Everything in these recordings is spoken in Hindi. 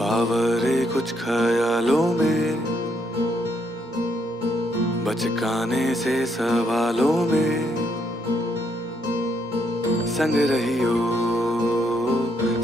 बावरे कुछ ख्यालों में बचकाने से सवालों में संग रही हो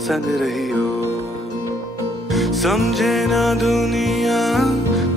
संग रही हो समझे ना दुनिया,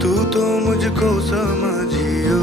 तू तो मुझको समझियो।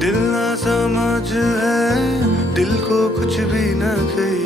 दिल ना समझ है, दिल को कुछ भी ना कही